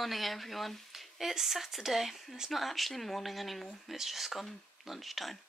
morning, everyone. It's Saturday. It's not actually morning anymore. It's just gone lunchtime.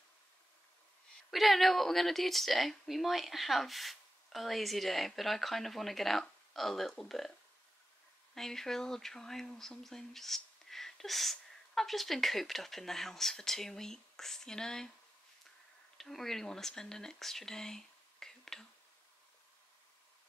We don't know what we're going to do today. We might have a lazy day, but I kind of want to get out a little bit. Maybe for a little drive or something. Just, just, I've just been cooped up in the house for two weeks, you know? Don't really want to spend an extra day cooped up.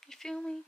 You feel me?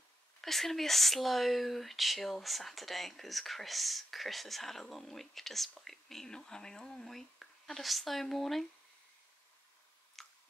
But it's gonna be a slow, chill Saturday because Chris Chris has had a long week despite me not having a long week. Had a slow morning.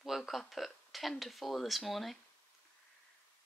Woke up at ten to four this morning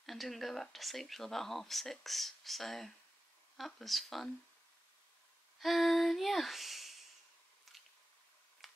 and didn't go back to sleep till about half six. So that was fun. And yeah,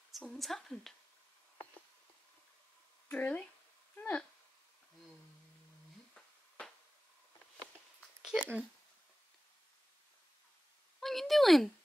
that's all that's happened. Really? Isn't Kitten. What are you doing?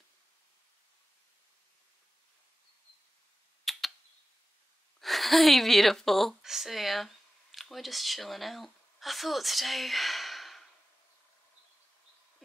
Hey, beautiful. So yeah, we're just chilling out. I thought today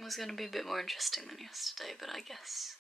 was going to be a bit more interesting than yesterday, but I guess,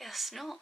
I guess not.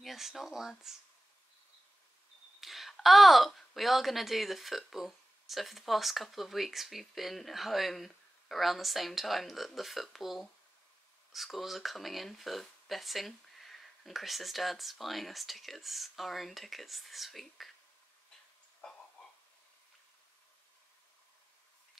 I guess not, lads. Oh, we are going to do the football. So for the past couple of weeks, we've been home around the same time that the football scores are coming in for betting. And Chris's dad's buying us tickets, our own tickets this week. Oh, whoa, whoa.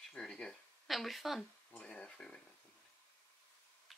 Should be really good. It'll be fun. Well, yeah, if we win.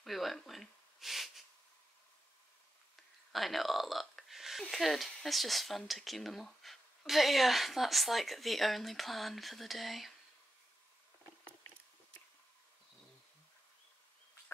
We won't win. I know our luck. We could. It's just fun ticking them off. But yeah, that's like the only plan for the day.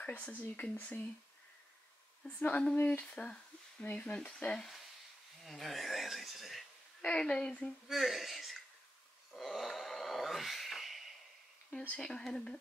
Chris, as you can see, is not in the mood for movement today. I'm very lazy today. Very lazy. Very lazy. Oh. You just hit your head a bit.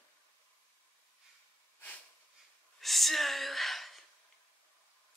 So,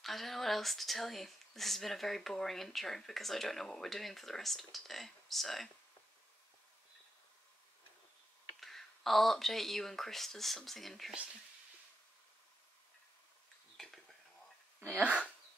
I don't know what else to tell you. This has been a very boring intro because I don't know what we're doing for the rest of today. So, I'll update you when Chris does something interesting. you could be waiting a while. Yeah.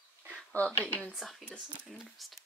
I'll update you when Safi does something interesting.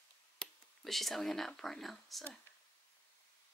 But she's having a nap right now, so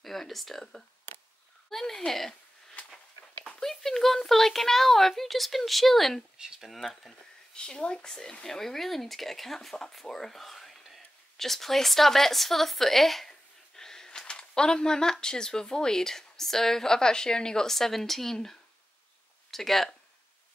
we won't disturb her. In here. We've been gone for like an hour. Have you just been chilling? She's been napping. She likes it. Yeah, we really need to get a cat flap for her. Oh. Just placed our bets for the footy. One of my matches were void, so I've actually only got 17 to get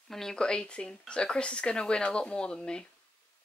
when you've got 18. So Chris is going to win a lot more than me.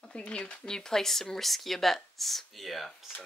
I think you you placed some riskier bets. Yeah, so.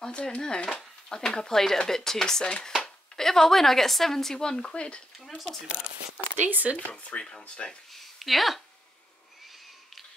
I don't know. I think I played it a bit too safe. But if I win, I get 71 quid. I mean, it's not too bad. That's decent. From £3 stake. Yeah.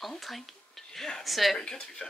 I'll take it. Yeah, I mean, So- it's pretty good to be fair.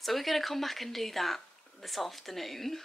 So we're going to come back and do that this afternoon.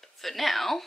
But for now,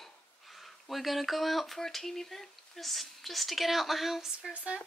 we're going to go out for a teeny bit. Just, just to get out the house for a sec.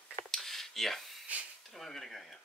Yeah. Don't know where we're to go yet.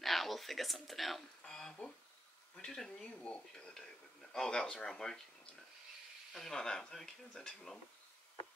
Now we'll figure something out. Uh, what? We did a new walk the other day, wouldn't it? Oh, that was around Woking, wasn't it? Something like that. Was that okay? Was that too long?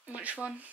Which one?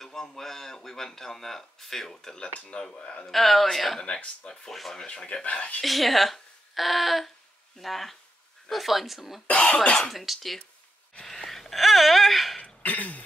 The one where we went down that field that led to nowhere, and then we Oh, spent yeah. the next like forty-five minutes trying to get back. Yeah. Uh, nah. We'll find someone. We'll find something to do.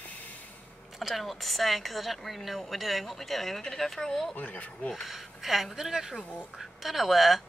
I don't know what to say because I don't really know what we're doing. What are we doing? We're gonna go for a walk. We're gonna go for a walk. Okay, we're gonna go for a walk. Don't know where.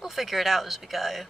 We'll figure it out as we go.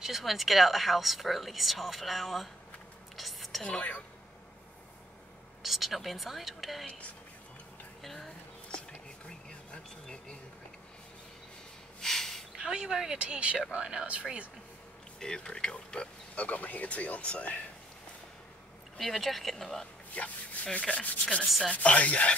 Just wanted to get out of the house for at least half an hour. Just to not, just to not be inside all day. You know? Yeah. How are you wearing a t-shirt right now? It's freezing. It is pretty cold, but I've got my heated tee on, so you have a jacket in the back? Yeah. Okay, it's gonna say. I uh,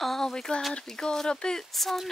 Are we glad we got our boots on?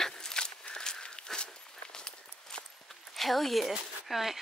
Hell yeah. Right,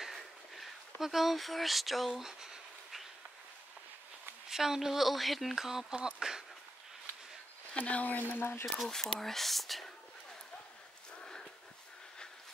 we're going for a stroll. Found a little hidden car park. And now we're in the magical forest.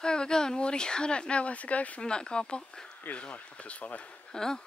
Where are we going, Woody? I don't know where to go from that car park. Either do I. I'll just follow. Oh.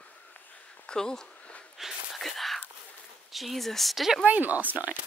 Cool. Look at that. Jesus. Did it rain last night?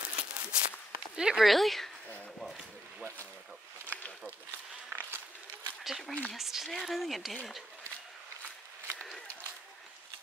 Did it really? Uh, well, it was wet when I woke up, so probably. Did it rain yesterday? I don't think it did.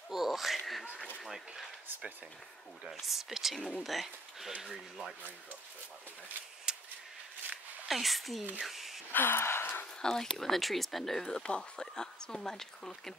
Ugh. It was sort of like spitting all day. Spitting all day. But really light raindrops, but like all day. I see. I like it when the trees bend over the path like that. It's all magical looking.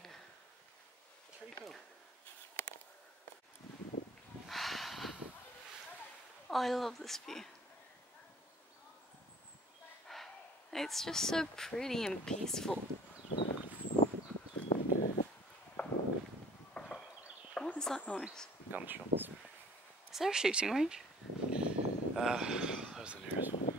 I love this view. It's just so pretty and peaceful. What is that noise? Gunshots. Is there a shooting range? Uh, where's the nearest one?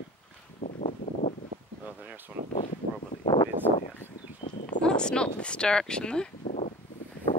Well, the nearest one is probably Bisley, I think. That's not this direction though.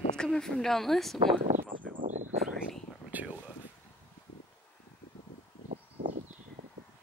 It's coming from down there somewhere. Must be one. Pretty. Like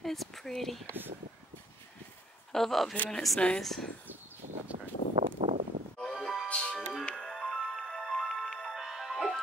It's pretty. I love it up here when it snows. That's.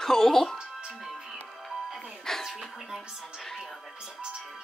Oh. to move you. Available 3.9% APR representative.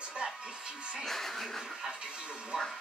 It's that if you fail, you have to eat a worm.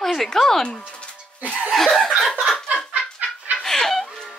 Where's it gone?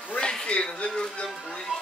Breaking, has anyone done breaking?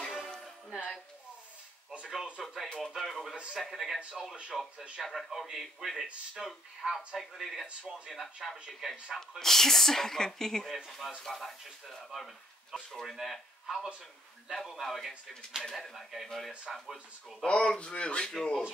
No. Lots of goals to update you on Dover with a second against Aldershot. Uh, Shadrach Ogie with it. Stoke have taken the lead against Swansea in that championship game. Sam Clue. She's so We'll confused. hear from us about that in just a, a moment. Not scoring there. Hamilton level now against Livingston. They led in that game earlier. Sam Woods has scored. that. Barnsley has scored.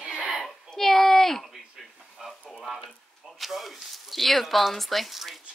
Yay. Through uh, Paul Allen. Montrose. Do you have Barnsley,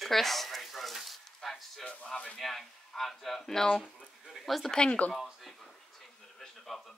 Chris? now at Raith Rovers, Thanks to Mohamed Yang. And, uh, No. Barnsley were looking good against Where's the Championship penguin? Barnsley, the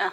Ah.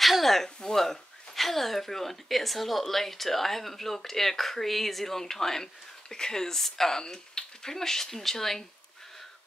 Hello. Whoa. Hello everyone. It's a lot later. I haven't vlogged in a crazy long time because um we've pretty much just been chilling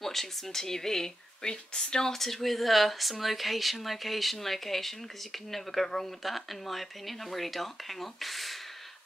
watching some TV. We started with uh, some location, location, location because you can never go wrong with that in my opinion. I'm really dark, hang on.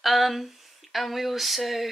Um and we also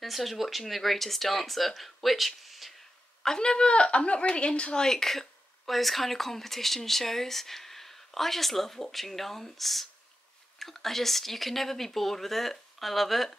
then started watching The Greatest Dancer, which I've never I'm not really into like those kind of competition shows. I just love watching dance. I just, you can never be bored with it. I love it.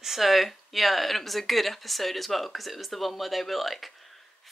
So, yeah, and it was a good episode as well because it was the one where they were like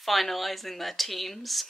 finalising their teams.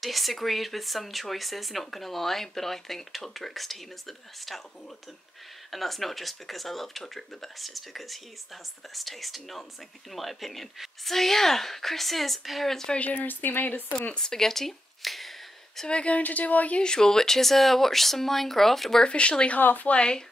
Disagreed with some choices, not gonna lie, but I think Todrick's team is the best out of all of them. And that's not just because I love Todrick the best, it's because he has the best taste in dancing, in my opinion. So, yeah, Chris's parents very generously made us some spaghetti. So we're going to do our usual, which is uh, watch some Minecraft. We're officially halfway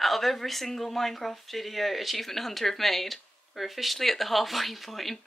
out of every single Minecraft video Achievement Hunter have made. We're officially at the halfway point.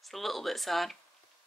It's a little bit sad.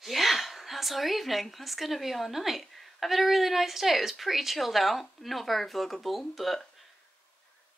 Yeah, that's our evening. That's gonna be our night. I've had a really nice day. It was pretty chilled out. Not very vloggable, but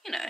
you know,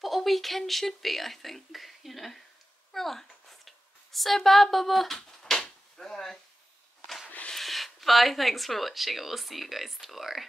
what a weekend should be, I think. You know, relaxed. So bye, Bubba. Bye. Bye, thanks for watching, and we'll see you guys tomorrow.